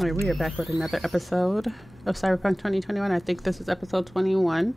Alright, we are back with another episode of Cyberpunk 2021. I think this is episode 21.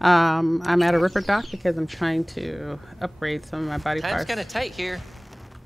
Um, I'm at a Ripperdoc because I'm trying to upgrade some of my body Time's parts. kind of tight here.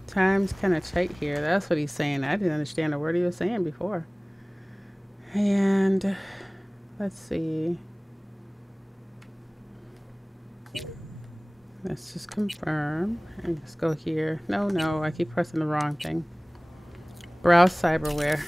Time's kind of tight here. That's what he's saying. I didn't understand a word he was saying before. And let's see. Let's just confirm and just go here. No, no, I keep pressing the wrong thing. Browse cyberware.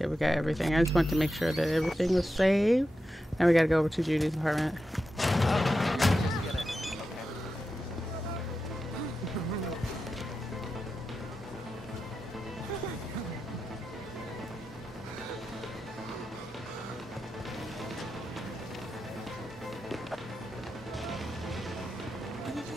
Okay, we got everything. I just want to make sure that everything was saved. Now we gotta go over to Judy's apartment.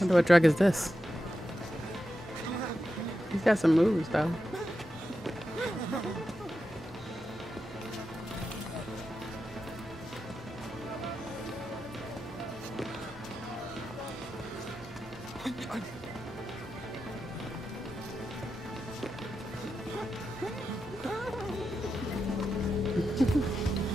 Wonder what drug is this? He's got some moves though.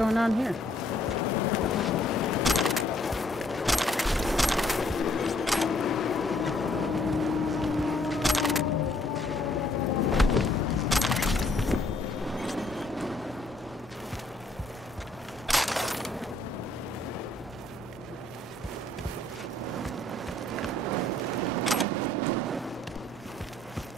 Going on here?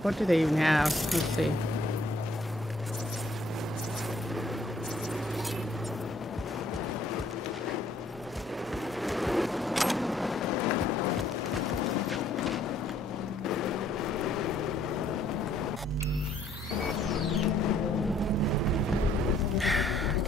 What do they even have? Let's see.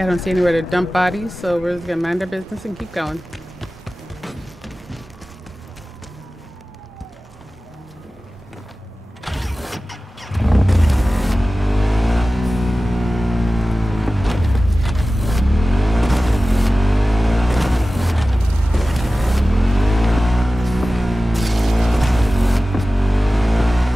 I don't see anywhere to dump bodies, so we're just gonna mind our business and keep going.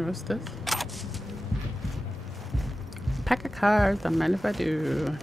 Here, what's this? Pack of cards. Don't mind if I do.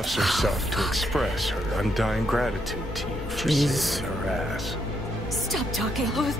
Bird offs herself to express her undying gratitude to you for Jeez. saving her ass. Stop talking. I was.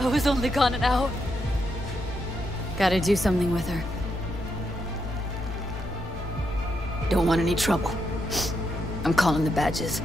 I was only gone an hour. Gotta do something with her. Don't want any trouble. I'm calling the badges.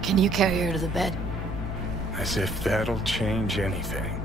Can you carry her to the bed? As if that'll change anything.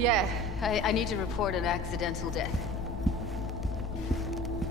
Yeah, I, I need to report an accidental death.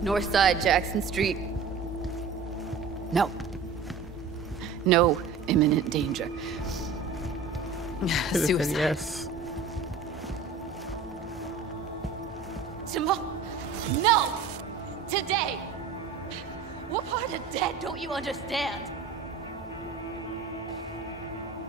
North side, Jackson Street. No. No imminent danger. Could've Suicide. yes. Tomorrow? No! Today! What part of dead don't you understand?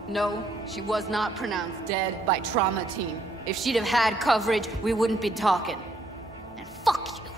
No, she was not pronounced dead by trauma team. If she'd have had coverage, we wouldn't be talking. And fuck you.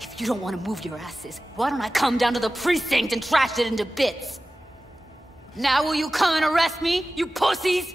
If you don't want to move your asses, why don't I come down to the precinct and trash it into bits? Now will you come and arrest me, you pussies?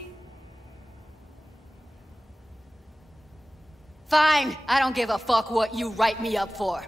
Fine, I don't give a fuck what you write me up for.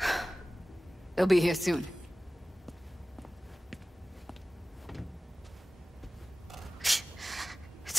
They'll be here soon.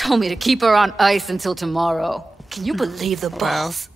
Told me to keep her on ice until tomorrow. Can you believe the balls?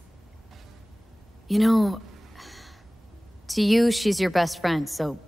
You know, to you, she's your best friend, so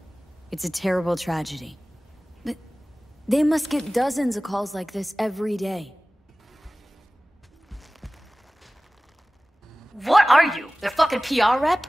it's a terrible tragedy. But they must get dozens of calls like this every day. What are you? Their fucking PR rep?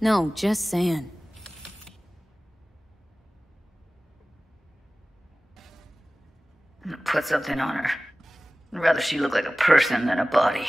No, just saying. Put something on her. I'd rather she look like a person than a body.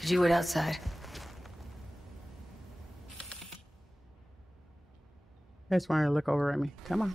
Did you wait outside? I just wanted to look over at me. Come on.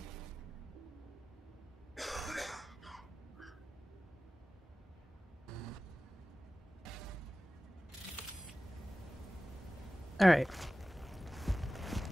All right.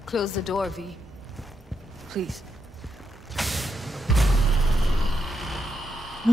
Close the door, V. Please.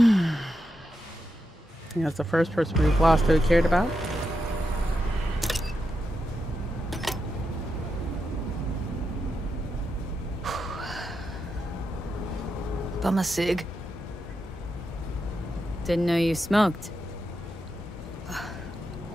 that's the first person we've lost that we cared about. Bum a cig. Didn't know you smoked.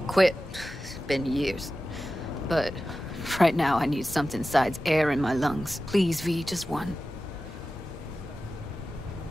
Quit. It's been years. But right now I need something besides air in my lungs. Please, V, just one.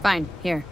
Fine, here.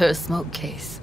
Her smoke case.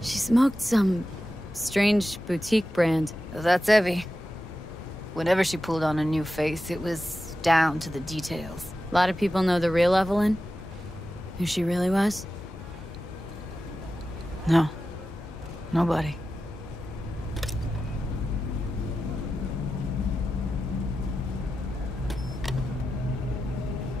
She smoked some strange boutique brand. That's Evie. Whenever she pulled on a new face, it was down to the details. A lot of people know the real Evelyn. Who she really was. No. Nobody.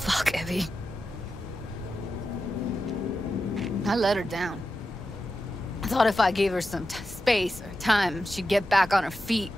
Fuck, Evie. I let her down. I thought if I gave her some space or time, she'd get back on her feet.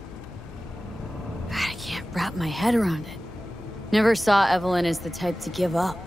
God, I can't wrap my head around it. Never saw Evelyn as the type to give up.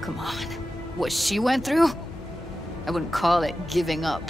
Come on. What she went through? I wouldn't call it giving up.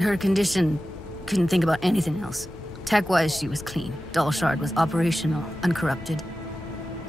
Her condition couldn't think about anything else. Tech wise, she was clean. Doll Shard was operational, uncorrupted.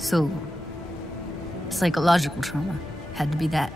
So, psychological trauma had to be that.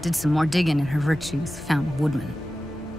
Did some more digging in her virtues, found Woodman.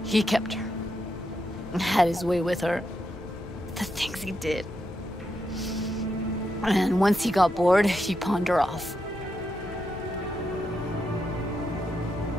He kept her. Had his way with her. The things he did. And once he got bored, he pawned her off.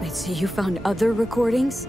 Wait, so you found other recordings?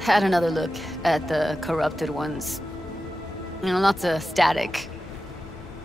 Had another look at the corrupted ones. You know, lots of static.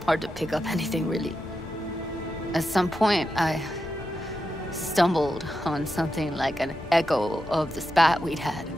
Hard to pick up anything, really. At some point, I stumbled on something like an echo of the spat we'd had.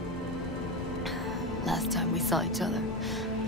Last time we saw each other.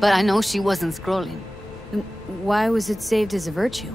But I know she wasn't scrolling. Why was it saved as a virtue?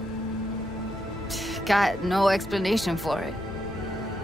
Got no explanation for it.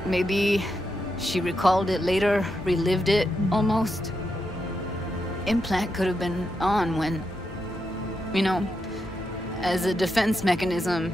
Maybe she recalled it later, relived it, hmm. almost. Implant could have been on when... You know, as a defense mechanism,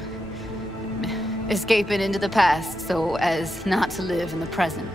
escaping into the past so as not to live in the present.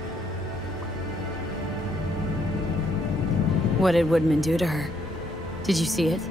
What did Woodman do to her? Did you see it?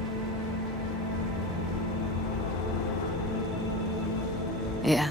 Yeah.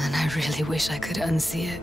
And I really wish I could unsee it.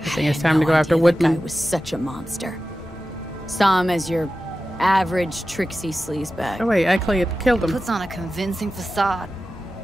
I think it's had time to no go after idea that guy Woodman. was such a monster. Saw him as your average tricksy sleazebag. Oh wait, I cl- killed him. Puts on a convincing facade.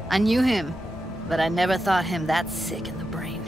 I knew him, but I never thought him that sick in the brain.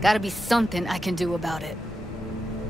Gotta be something I can do about it.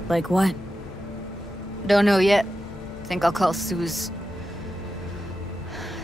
Like what? Don't know yet. Think I'll call Suze.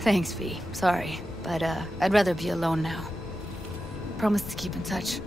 Thanks, V. Sorry, but uh, I'd rather be alone now. Promise to keep in touch.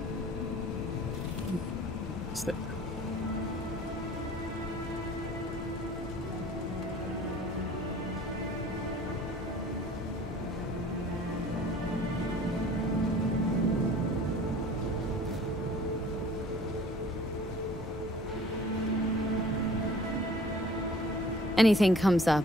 Anything comes up,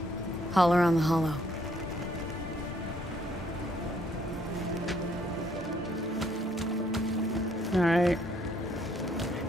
holler on the holo.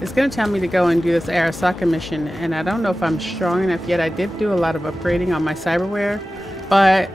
It's gonna tell me to go and do this Arasaka mission, and I don't know if I'm strong enough yet. I did do a lot of upgrading on my cyberware, but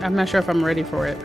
I'm not sure if I'm ready for it.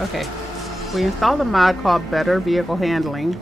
Okay. We installed a mod called Better Vehicle Handling.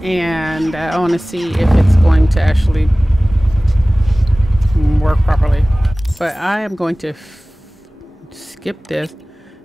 And I want to see if it's going to actually work properly. But I am going to skip this.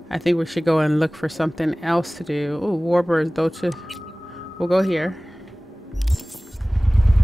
I think we should go and look for something else to do. Oh, Warbirds, to We'll go here.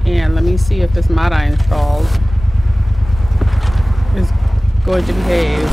And let me see if this mod I installed is going to behave.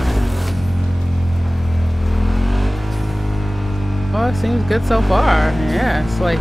Oh, it seems good so far. Yeah, it's like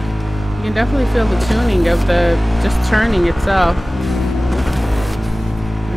you can definitely feel the tuning of the just turning itself.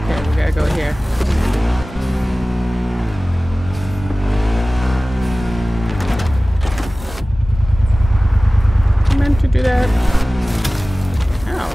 Okay, we gotta go here. Do that. Ow.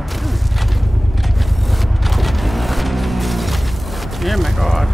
Oh my god.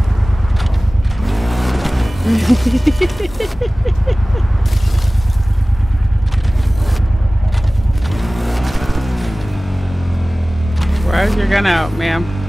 Where's your gun out, ma'am?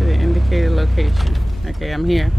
To the indicated location. Okay, I'm here.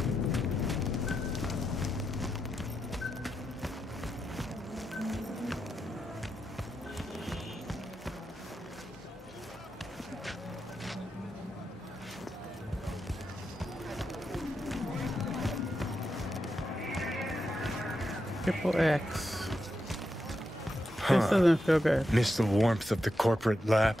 This doesn't feel good. Miss the warmth of the corporate lap?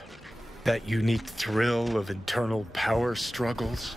That unique thrill of internal power struggles?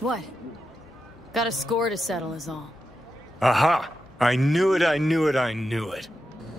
What? Got a score to settle is all. Aha! I knew it, I knew it, I knew it.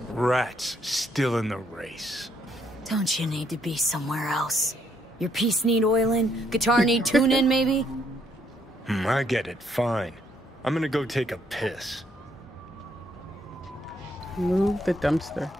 Rats still in the race. Don't you need to be somewhere else? Your piece need oiling? Guitar need tuning, maybe? Hmm, I get it, fine. I'm gonna go take a piss. Move the dumpster.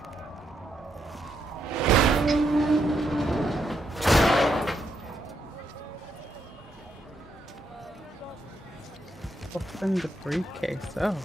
Open the briefcase. Oh,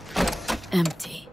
Empty.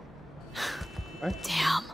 What? Damn.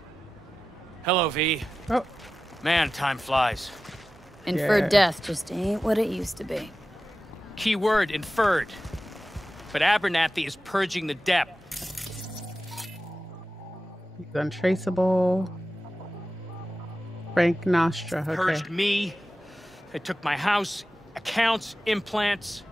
Hello, V. oh, Man, time flies. Inferred Yeah. death just ain't what it used to be. Key word inferred. But Abernathy is purging the depth. He's untraceable. Frank Nostra. Okay. Purged me. They took my house, accounts, implants.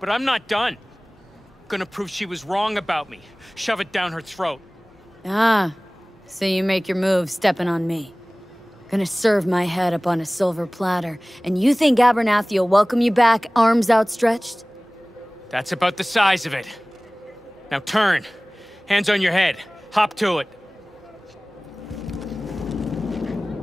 But I'm not done. Gonna prove she was wrong about me. Shove it down her throat. Ah, so you make your move stepping on me. Gonna serve my head up on a silver platter, and you think Abernathy will welcome you back, arms outstretched? That's about the size of it. Now turn. Hands on your head. Hop to it.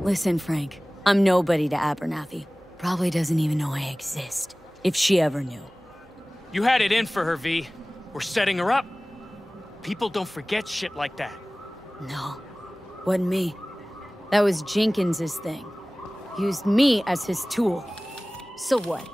Listen, Frank, I'm nobody to Abernathy. Probably doesn't even know I exist. If she ever knew. You had it in for her, V. We're setting her up. People don't forget shit like that. No, wasn't me. That was Jenkins's thing. Used me as his tool. So what?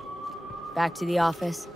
Back to the office.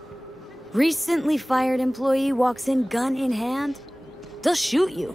Recently fired employee walks in gun in hand. They'll shoot you.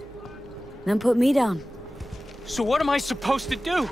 Then put me down. So what am I supposed to do?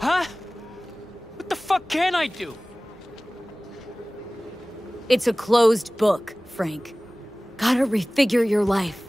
Huh? What the fuck can I do? It's a closed book, Frank. Gotta refigure your life.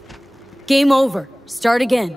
Game over. Start again.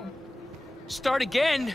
Start again?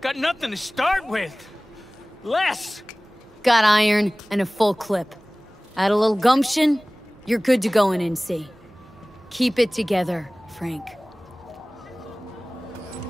Got nothing to start with. Less. Got iron and a full clip. Add a little gumption, you're good to go in NC. Keep it together, Frank.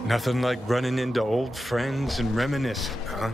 Nothing like running into old friends and reminiscing, huh?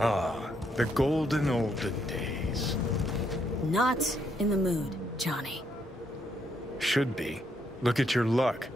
Ah, the golden olden days. Not in the mood, Johnny. Should be. Look at your luck.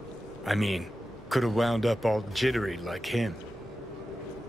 I mean, could have wound up all jittery like him.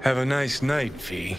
Have a nice night, V.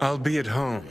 I'll be at home.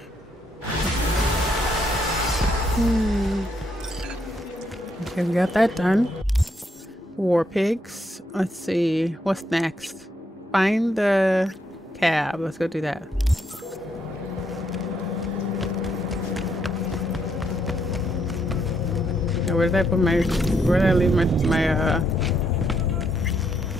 Okay, we got that done. War pigs. Let's see. What's next? Find the cab. Let's go do that. Where did I put my... Where did I leave my... my uh...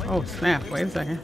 Oh, snap. Wait a second.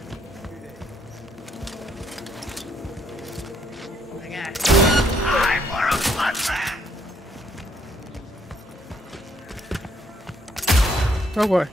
Oh boy.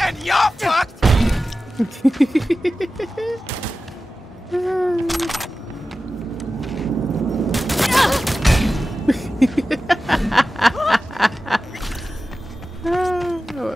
And you're fucked! Ah, what,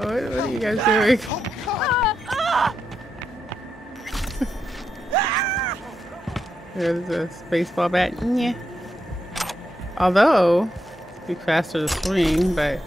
what are you guys doing? There's a baseball bat. Yeah. Although, be faster to swing, but.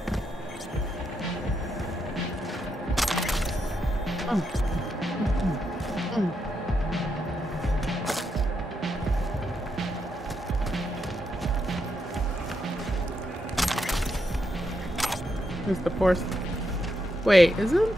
Wait, isn't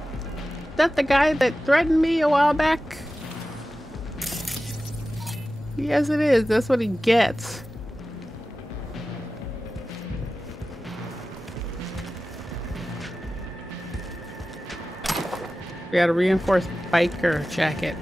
that the guy that threatened me a while back? Yes, it is. That's what he gets. We got a reinforced biker jacket.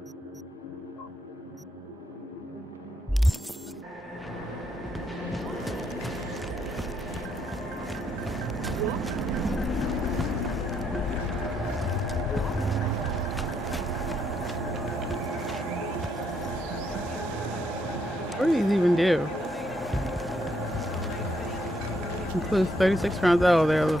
36 rounds. Oh, they're little,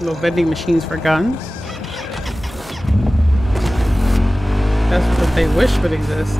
little vending machines for guns. That's what they wish would exist.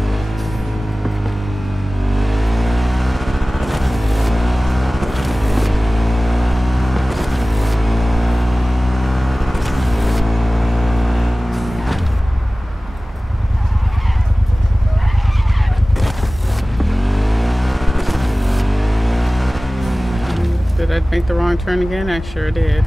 Did I make the wrong turn again? I sure did.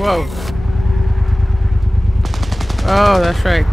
Whoa. Oh, that's right.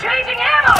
Changing ammo!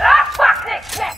Ah, fuck this shit!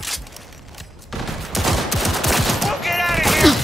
We'll get out of here!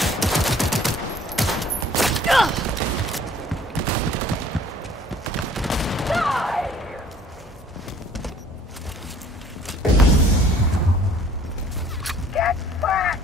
Get fucked!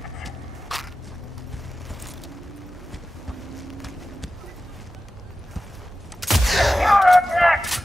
You're up next!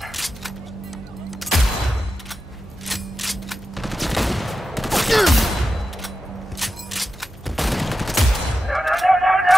No, no, no, no, no!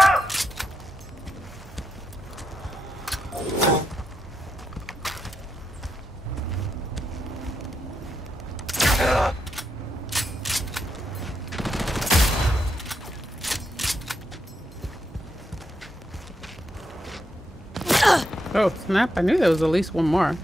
Oh, snap. I knew there was at least one more.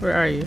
Where are you?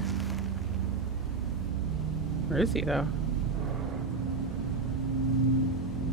Where is he, though?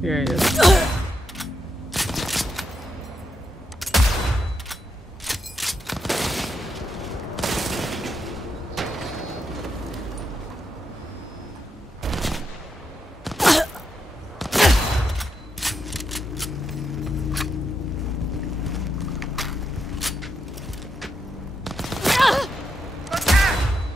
Here he is.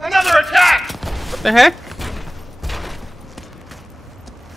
Another attack! What the heck?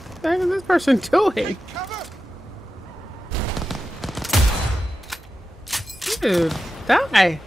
What the heck is this person doing? Dude, die.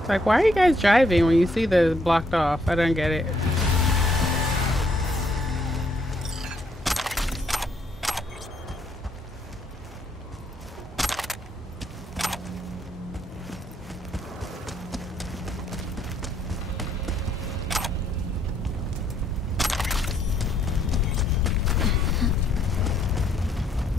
It's like, why are you guys driving when you see the blocked off? I don't get it.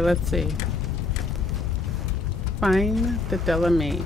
Okay, let's see. Find the Delamain.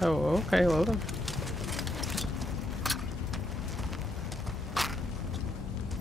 Oh, okay, hold on.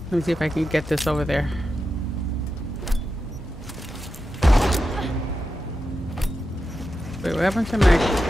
Let me see if I can get this over there. Wait, what happened to my...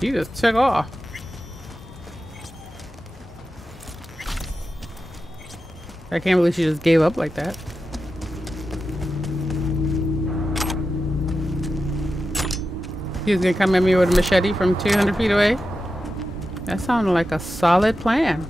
You just took off. I can't believe she just gave up like that. He was gonna come at me with a machete from 200 feet away. That sounded like a solid plan.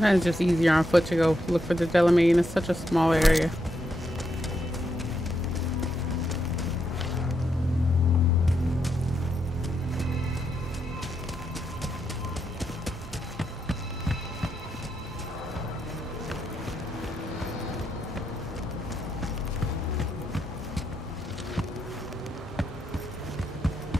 Sometimes it's just easier on foot to go look for the Delamain. It's such a small area.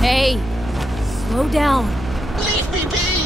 Hey, slow down. Leave me be!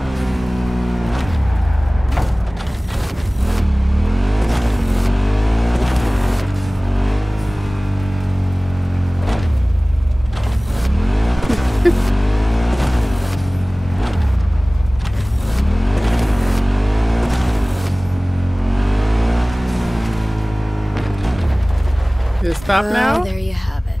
It stop Well, now? there you have it.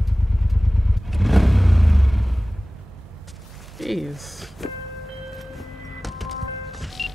Jeez.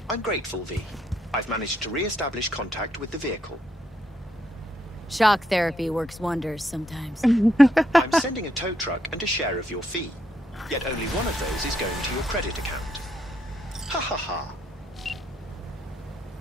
I'm grateful, V. I've managed to re-establish contact with the vehicle. Shock therapy works wonders sometimes. I'm sending a tow truck and a share of your fee. Yet only one of those is going to your credit account. Ha ha ha.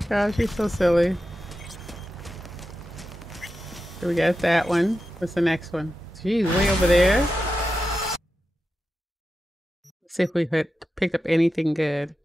Gosh, she's so silly. Here we got that one. What's the next one? Jeez, way over there. Let's see if we hit, picked up anything good.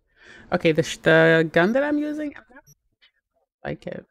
Okay, the the gun that I'm using, I'm not like it.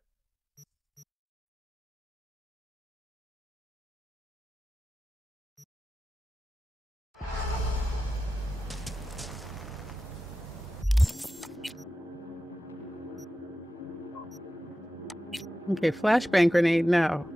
Okay, flashbang grenade, no.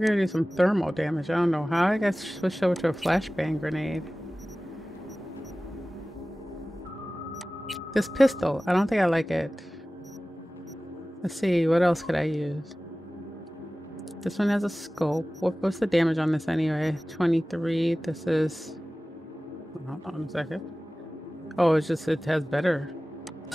We're gonna do some thermal damage. I don't know how I got switched over to a flashbang grenade. This pistol, I don't think I like it. Let's see, what else could I use? This one has a scope. What, what's the damage on this anyway? 23. This is... Hold on a second. Oh, it's just, it has better,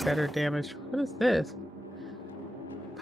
better damage. What is this?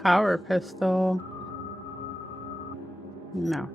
Power pistol. No.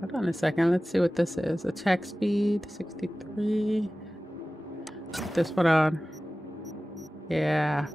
Hold on a second. Let's see what this is. Attack speed, 63. Put this one on. Yeah.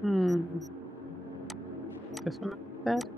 Hmm. This one that.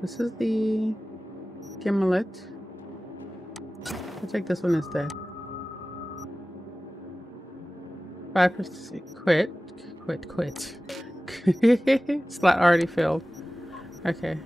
This is the gimlet. I'll take this one instead. Five percent quit. Quit, quit. Slot already filled. Okay.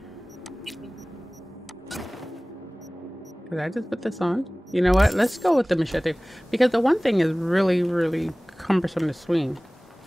Did I just put this on? You know what? Let's go with the machete. Because the one thing is really, really cumbersome to swing.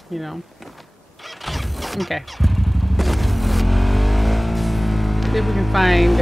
You know? Okay. See if we can find, um...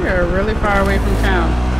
We are really far away from town.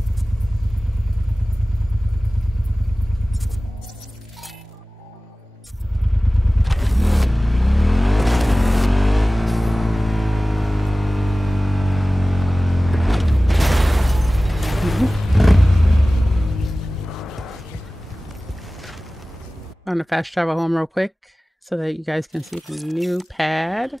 I'm gonna fast travel home real quick so that you guys can see the new pad.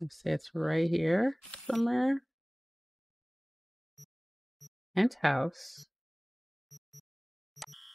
Let's say it's right here somewhere. And house.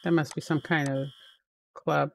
That must be some kind of club.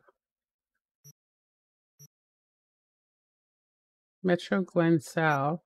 Metro Glen South.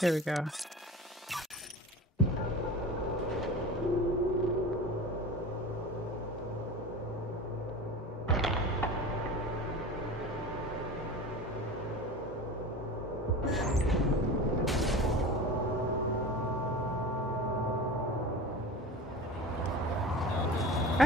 There we go.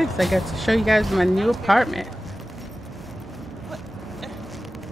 Nice, I got to show you guys my new apartment.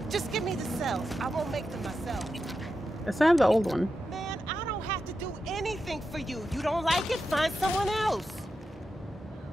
Just give me the cells. I won't make them myself. It's not the old one. Man, I don't have to do anything for you. You don't like it? Find someone else.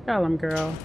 Tell him, girl.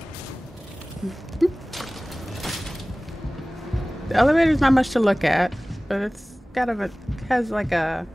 the elevator's not much to look at, but it's kind of a has like a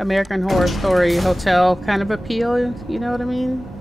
American Horror Story hotel kind of appeal. You know what I mean?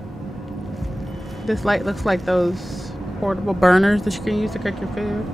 This light looks like those portable burners that you can use to cook your food.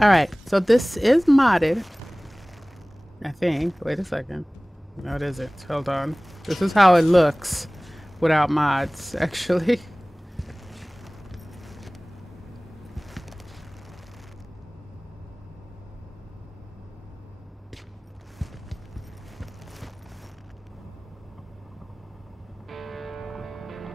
Alright, so this is modded. I think. Wait a second. No, it isn't. Hold on. This is how it looks without mods, actually.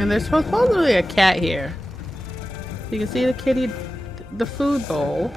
And there's supposedly a cat here. You can see the kitty, the food bowl.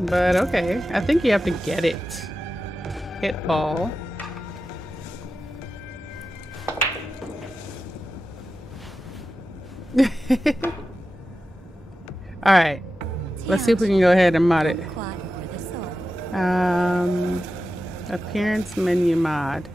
But okay, I think you have to get it. Hit ball. Alright. Let's see if we can go ahead and mod it. Um, appearance menu mod.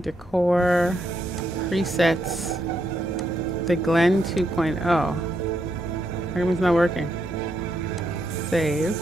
Decor. Presets. The Glen 2.0. How come not working? Save.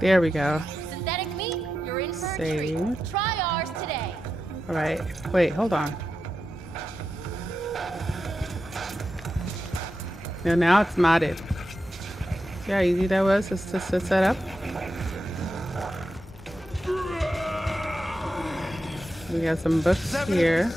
There we go. Synthetic meat, you're in for a Save. treat. Try ours today. Alright. Wait, hold on. No, now it's modded. See how easy that was just to set that up? We got some books here.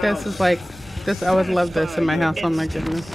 This is like, this, I would love this in my house, oh my goodness.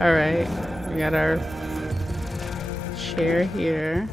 Alright, we got our chair here.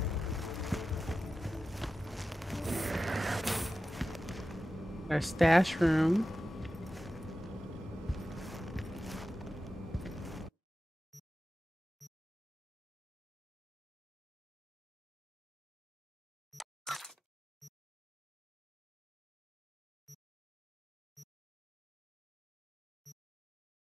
Our stash room.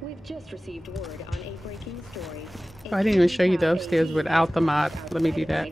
We've just received word on a breaking story. Oh, I didn't even show you the upstairs without the mod. Let me do that.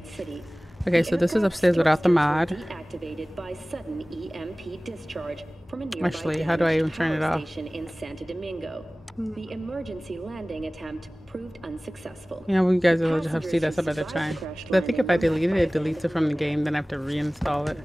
Okay, so this is upstairs without the mod. Deactivated by sudden EMP discharge from a nearby Actually, how do I even turn it off? In Santo Domingo. The emergency landing attempt proved unsuccessful. Yeah, we guys will just have to see that some other time. I think if I delete it, it deletes it from the game, then I have to reinstall it.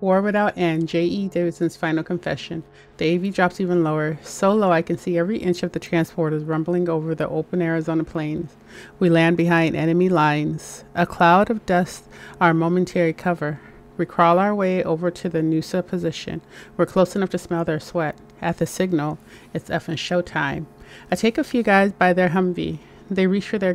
War Without End, J.E. Davidson's final confession. The AV drops even lower, so low I can see every inch of the transporters rumbling over the open Arizona plains. We land behind enemy lines. A cloud of dust, our momentary cover. We crawl our way over to the NUSA position. We're close enough to smell their sweat. At the signal, it's effing showtime. I take a few guys by their Humvee. They reach for their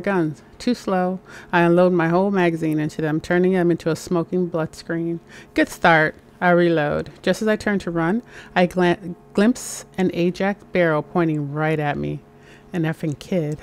guns. Too slow. I unload my whole magazine into them, turning them into a smoking blood screen. Good start. I reload. Just as I turn to run, I glan- glimpse an Ajax barrel pointing right at me. An effing kid.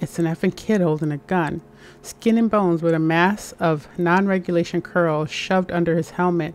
It's an effing kid holding a gun. Skin and bones with a mass of non-regulation curls shoved under his helmet.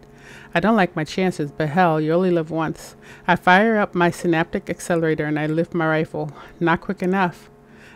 I don't like my chances, but hell, you only live once. I fire up my synaptic accelerator and I lift my rifle. Not quick enough.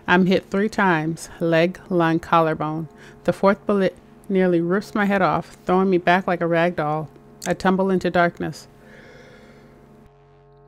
I'm hit three times leg, lung, collarbone. The fourth bullet nearly rips my head off, throwing me back like a rag doll. I tumble into darkness.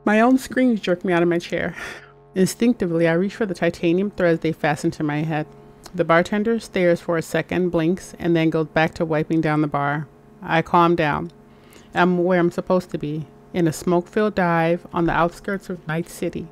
My own screams jerk me out of my chair. Instinctively, I reach for the titanium threads they fasten to my head. The bartender stares for a second, blinks, and then goes back to wiping down the bar. I calm down. I'm where I'm supposed to be, in a smoke filled dive on the outskirts of Night City.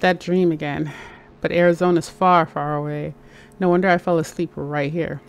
That dream again. But Arizona's far, far away. No wonder I fell asleep right here.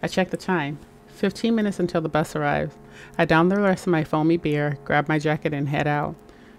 I check the time. 15 minutes until the bus arrives. I down the rest of my foamy beer, grab my jacket, and head out.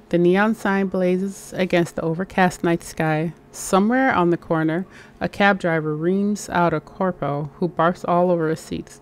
The neon sign blazes against the overcast night sky. Somewhere on the corner, a cab driver reams out a corpo who barks all over his seats.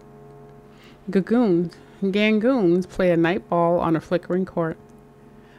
Gagoons, gangoons play a night ball on a flickering court.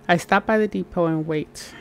I stop by the depot and wait.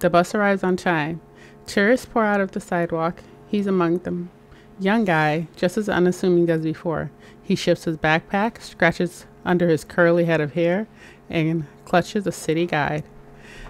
The bus arrives on time. Tourists pour out of the sidewalk. He's among them. Young guy, just as unassuming as before. He shifts his backpack, scratches under his curly head of hair, and clutches a city guide.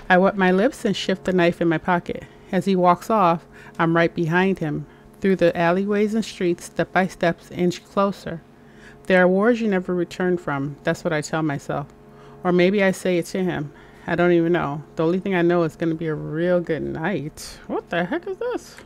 I wet my lips and shift the knife in my pocket. As he walks off, I'm right behind him. Through the alleyways and streets, step by step, inch closer. There are wars you never return from. That's what I tell myself. Or maybe I say it to him. I don't even know. The only thing I know is going to be a real good night. What the heck is this?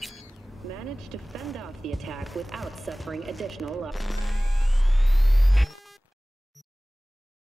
Managed to fend off the attack without suffering additional loss.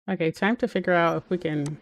Okay, time to figure out if we can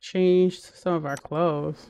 change some of our clothes.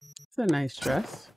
It's a nice dress.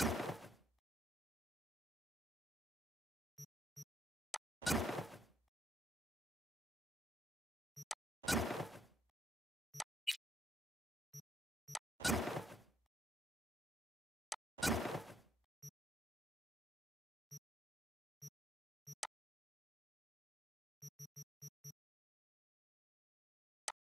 you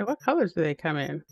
Like, what colors do they come in?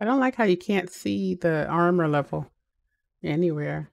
I don't like how you can't see the armor level anywhere.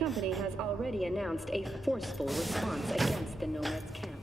Company has already announced a forceful response against the Nomads camp.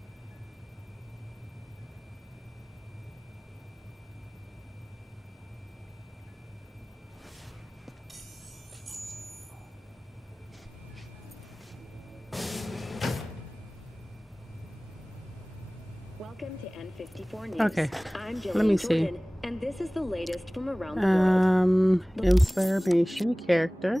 Welcome to N54 News. Okay, I'm let me see. And this is the latest from around the world. Um, information character.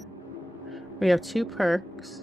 We have two perks.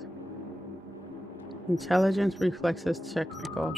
Intelligence, reflexes, technical.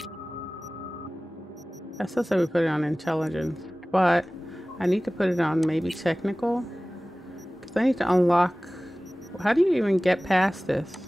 I still say we put it on intelligence, but I need to put it on maybe technical. Because I need to unlock... How do you even get past this?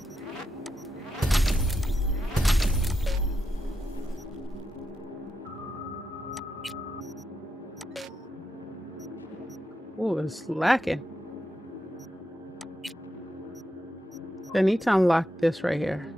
It's lacking. I need to unlock this right here.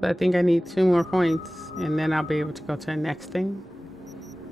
So I think I need two more points and then I'll be able to go to the next thing.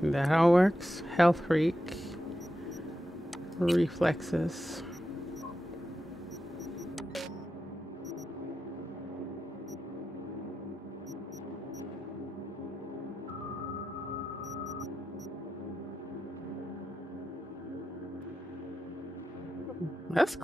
That all works. Health freak. Reflexes.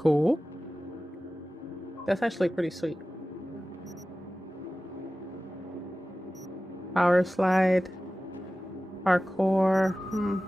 Cool. That's actually pretty sweet. Power slide. Parkour. Hmm.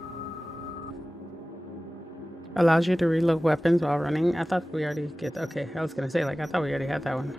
Allows you to reload weapons while running. I thought we already get. Okay, I was gonna say like I thought we already had that one.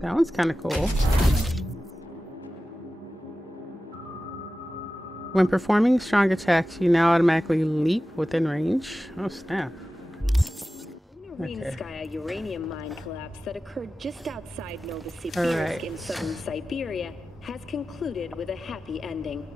That one's kind of cool. When performing strong attacks, you now automatically leap within range. Oh snap. Okay. uranium mine collapse that occurred just outside Novosibirsk right. in southern Siberia has concluded with a happy ending.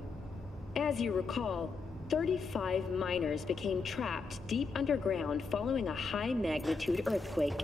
As you recall, 35 miners became trapped deep underground following a high magnitude earthquake.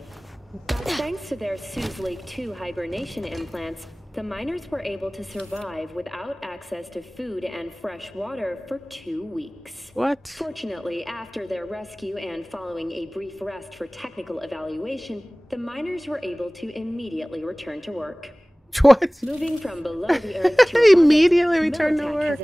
But thanks to their Suze Lake 2 hibernation implants, the miners were able to survive without access to food and fresh water for two weeks. What? Fortunately, after their rescue and following a brief rest for technical evaluation, the miners were able to immediately return to work. What? Moving from below the earth to immediately return to work.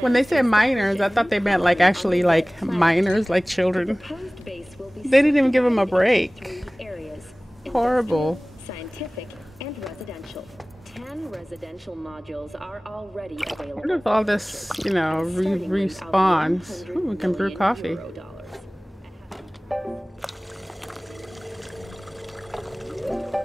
When they said miners, I thought they meant like actually like minors, like children. They didn't even give them a break. Horrible. Scientific residential modules are already available. What if all this, you know, re respawns? Ooh, we can brew coffee.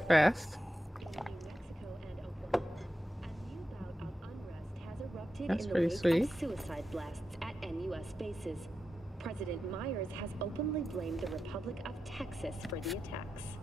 Fast. That's pretty sweet. Suicide blasts at NUS bases. President Myers has openly blamed the Republic of Texas for the attacks.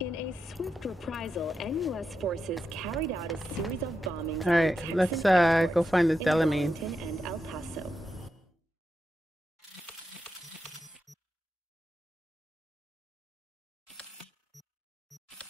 In a swift reprisal, NUS forces carried out a series of bombings. All right, let's uh, go find this Delamain. And El Paso.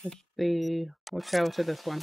Let's see. We'll travel to this one.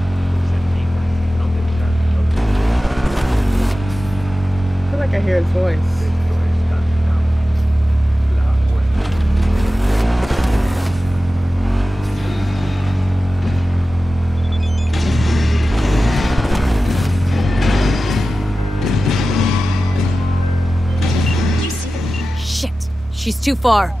Too far.